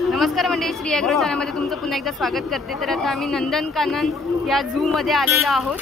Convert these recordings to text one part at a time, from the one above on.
नमस्कार मंडळी श्री ॲग्रो चॅनलमध्ये तुमचं पुन्हा एकदा स्वागत करते. तर आता आम्ही नंदनकानन या झूमध्ये आलेलो आहोत.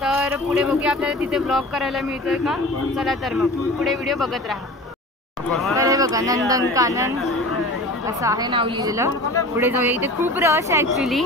तर पुढे बघूया आपल्याला तिथे ब्लॉग करायला मिळतोय का? चला तर मग. पुढे व्हिडिओ बघत राहा. तर हे बघा नंदनकानन. असं आहे नाव लिहिलेलं. पुढे जाऊया. इथे खूप रश आहे ॲक्च्युली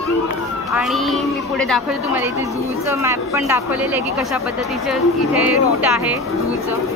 आणि मी पुढे दाखवते तुम्हाला. इथे झूचं मॅप पण दाखवलेलं आहे की कशा पद्धतीचं इथे रूट आहे झूचं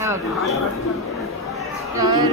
हे तर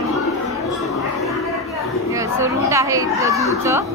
हे असं रूट आहे इथलं झूचं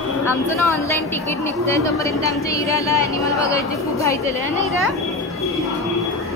आमचं ना ऑनलाईन तिकीट निघतंय तोपर्यंत आमच्या इराला ॲनिमल बघायची खूप घाई झाली आहे ना इरा?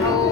हो.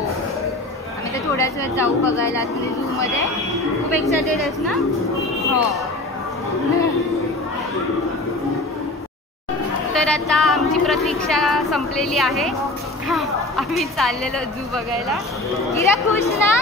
आम्ही तर थोड्याच वेळात जाऊ बघायला झूमध्ये खूप एक्सायटेड आहेस ना? हो. तर आता आमची प्रतीक्षा संपलेली आहे. आम्ही चाललेलो झू बघायला. इरा खुश ना?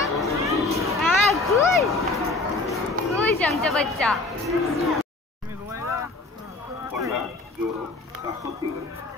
हा खुश. खुश आमचा बच्चा.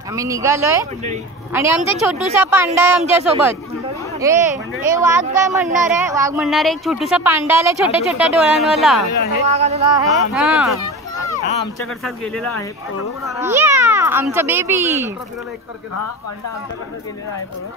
आम्ही निघालोय. आणि आमचा छोटूसा पांडा आहे आमच्यासोबत ए ए वाघ काय म्हणणार आहे? वाघ म्हणणार आहे छोटूसा पांडा आलाय छोट्या छोट्या डोळ्यांवाला हा हा आमच्याकडचाच गेलेला आहे पळून आमचा बेबी हा पांडा आमच्याकडचा गेलेला आहे पळून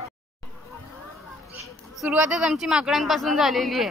सुरुवातच आमची माकडांपासून झालेली आहे.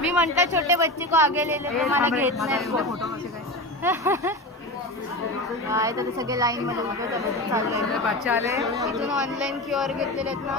मी म्हणतो छोटे बच्चे को आगे ले ले मला घेत नाही काय? तर सगळे लाईन मध्ये उभे झाले चालू बच्चे आले. इथून ऑनलाईन क्यू आर घेतलेले आहेत ना.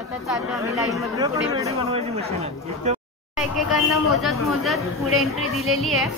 आता चाललो आम्ही लाईन मध्ये एकेकांना मोजत मोजत पुढे एंट्री दिलेली आहे.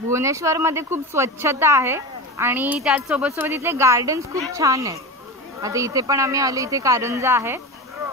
भुवनेश्वरमध्ये खूप स्वच्छता आहे आणि त्याचसोबत सोबत इथले गार्डन्स खूप छान आहेत. आता इथे पण आम्ही आलो इथे कारंजा आहे.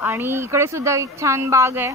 आणि इकडे सुद्धा एक छान बाग आहे.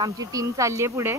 आमची टीम चालली आहे पुढे.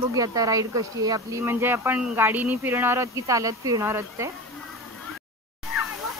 बघूया आता राईड कशी आहे आपली. म्हणजे आपण गाडीने फिरणार आहोत की चालत फिरणार आहोत ते?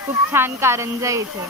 खूप छान कारंजा इथे.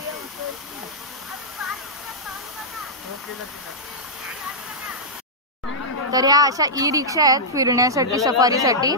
तर या अशा ई रिक्षा आहेत फिरण्यासाठी सफारीसाठी.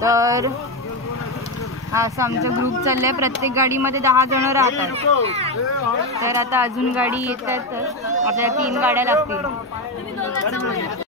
तर असं आमचा ग्रुप चाललाय. प्रत्येक गाडीमध्ये दहा जण राहतात. तर आता अजून गाडी येत आहेत तर आपल्याला तीन गाड्या लागतील.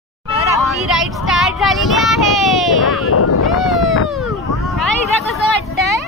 आपली राईड स्टार्ट झालेली आहे. काय इरा कसं वाटतंय?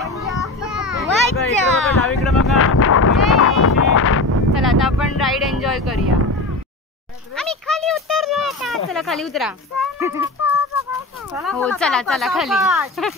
चला आता आपण राईड एन्जॉय करूया. आम्ही खाली उतरलो आता. चला खाली उतरा. हो चला चला खाली.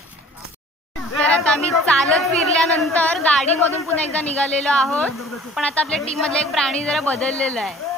तर आता आम्ही चालत फिरल्यानंतर गाडीमधून पुन्हा एकदा निघालेलो आहोत. पण आता आपल्या टीम मधला एक प्राणी जरा बदललेला आहे.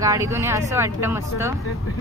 गाडीतून हे असं वाटतं मस्त.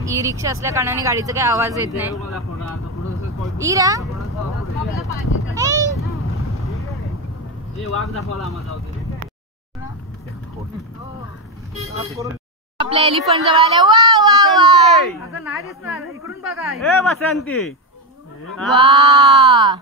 ई रिक्षा असल्या कारणाने गाडीचा काही आवाज येत नाही. इरा आपल्या एलिफंट जवळ आल्या. वा वा वा. असं नाही दिसणार. इकडून बघा. ए बसंती वा.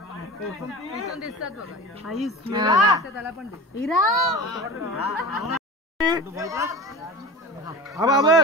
दिसतात बघा. त्याला पण दिसत इरा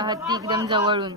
हत्ती एकदम जवळून.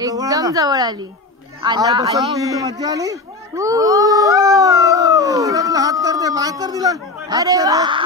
एकदम जवळ आली. आला आली. हू. अरे वा.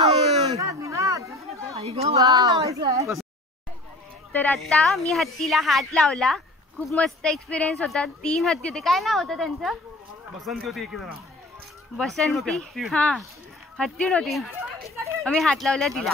तर आता मी हत्तीला हात लावला. खूप मस्त एक्सपिरियन्स होता. तीन हत्ती होते. काय नाव होतं त्यांचं? बसंती होती बसंती. हा. हत्ती आम्ही हात लावला तिला.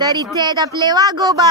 तर इथे आहेत आपले वाघोबा.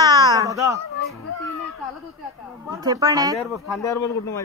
इथे पण माझ्या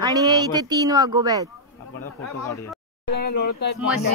आणि हे इथे तीन वाघोबा आहेत. मस्त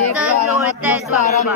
लोळतायत वाघोबा.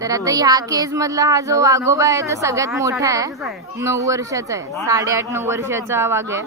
तर आता ह्या केज मधला हा जो वाघोबा आहे तो सगळ्यात मोठा आहे. नऊ वर्षाचा आहे. साडेआठ नऊ वर्षाचा वाघ आहे.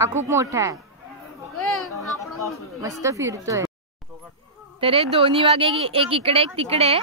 हा खूप मोठा आहे. मस्त फिरतोय. तर दोन्ही वाघ एक इकडे एक तिकडे. आहे.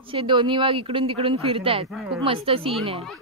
असे दोन्ही वाघ इकडून तिकडून फिरतायत. खूप मस्त सीन आहे.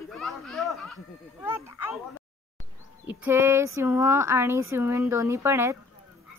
इथे सिंह आणि सिंहीण दोन्ही पण आहेत.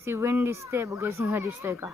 सिंहीण दिसते बघे सिंह दिसतोय का?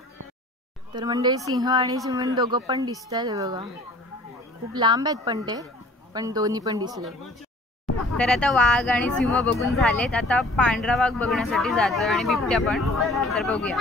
तर म्हणजे सिंह आणि सिंहीण दोघं पण दिसत आहेत बघा. खूप लांब आहेत पण ते पण दोन्ही पण दिसले. तर आता वाघ आणि सिंह बघून झालेत. आता पांढरा वाघ बघण्यासाठी जातोय आणि बिबट्या पण. तर बघूया.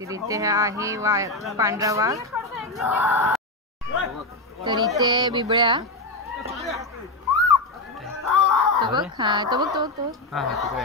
तर इथे हा आहे वाघ पांढरा वाघ. तर इथे बिबळ्या. तो बघ हा तो बघ तो बघ, तो बघ. हा हा तिकडे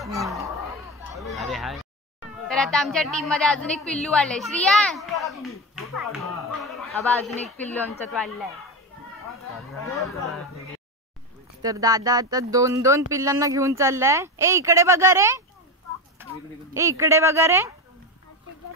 हम्म. अरे हाय. तर आता आमच्या टीममध्ये अजून एक पिल्लू वाढलंय श्रिया! अबा अजून एक पिल्लू आमच्यात वाढलाय. तर दादा आता दोन दोन पिल्लांना घेऊन चाललाय. ए इकडे बघा रे. ए इकडे बघा रे.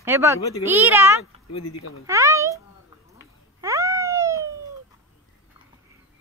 हे बघ. इरा हाय.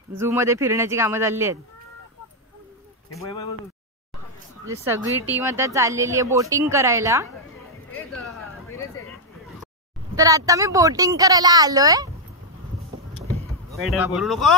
झू मध्ये फिरण्याची कामं चालली आहेत. आपली सगळी टीम आता चाललेली आहे बोटिंग करायला. तर आता मी बोटिंग करायला आलोय. पेडल बोलू नको.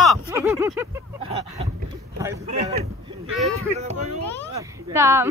थांब.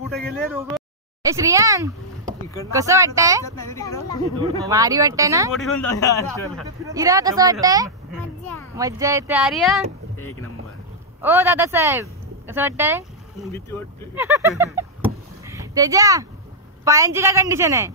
कुठे गेले दोघं. श्रियान कसं वाटतंय? भारी वाटतंय ना? इरा कसं वाटतंय? मज्जा. येते आर्य एक नंबर. ओ दादासाहेब कसं वाटतंय? भीती वाटते. तेजा पायांची काय कंडिशन आहे?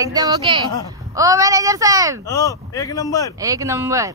एकदम ओके. ओ मॅनेजर साहेब. हो एक नंबर. एक नंबर.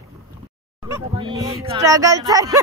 स्ट्रगल चालू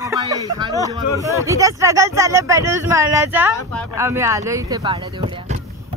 इथे स्ट्रगल चाललंय पेट्रोल्स मारण्याचा. आम्ही आलो इथे पाण्यात एवढ्या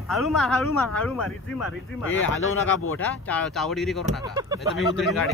हळू मार हळू मार हळू मार इझी मार इझी मार. ए हलवू नका बोट हा. चा- चावडगिरी करू नका. नाहीतर मी उतरीन गाडी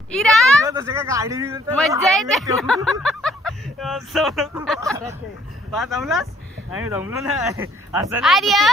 इरा! तसे काय गाडी मज्जा येते. जमलास नाही जमलो नाही. असं आर्या!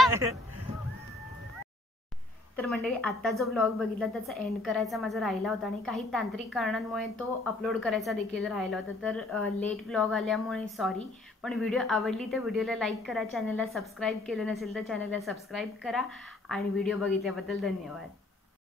तर मंडळी आत्ता जो ब्लॉग बघितला त्याचा एंड करायचा माझा राहिला होता आणि काही तांत्रिक कारणांमुळे तो अपलोड करायचा देखील राहिला होता. तर लेट ब्लॉग आल्यामुळे सॉरी पण व्हिडिओ आवडली तर व्हिडिओला लाईक करा चॅनलला सबस्क्राईब केलं नसेल तर चॅनलला सबस्क्राईब करा आणि व्हिडिओ बघितल्याबद्दल धन्यवाद.